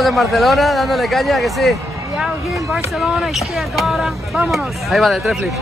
estamos en Barcelona dándole caña, que sí. Y aquí en Barcelona, estoy ahora. Vámonos. Ahí va, de tres flips.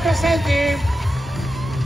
presenti?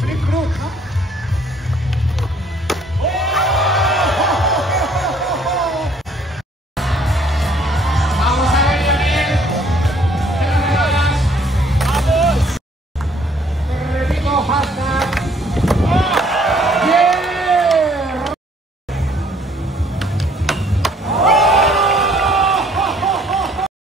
Flip Group, no?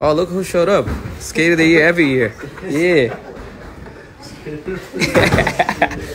Oh, look who showed up. Skate of the year every year. Yeah.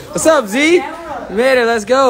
What's up, Z? It, let's go.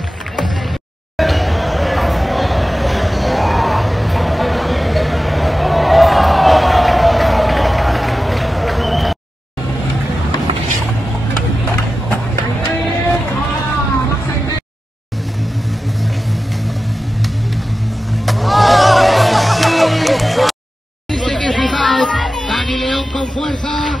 León con fuerza.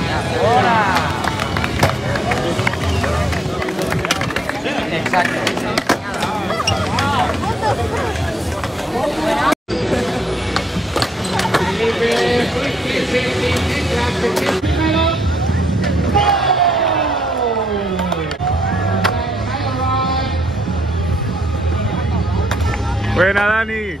Buena, Dani.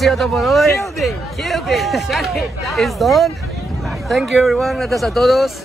Eso ha sido todo por hoy. It's done. Thank you everyone, gracias a todos.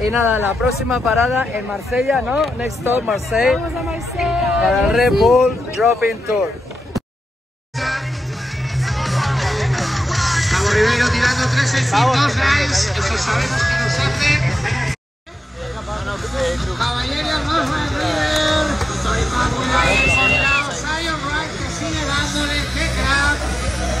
Y nada, la próxima parada en Marsella, ¿no? Next stop, Marseille. Vamos a Marsella. Para el Red Bull Dropping Tour. Gustavo Rivero tirando 362 likes, eso sabemos que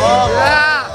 Yeah,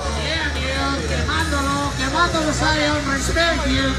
tío, quemándolo, quemándolo Zion, respect you.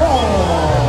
Conseguimos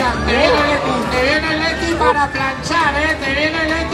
Te viene te viene Leti para planchar, eh, te viene Leti.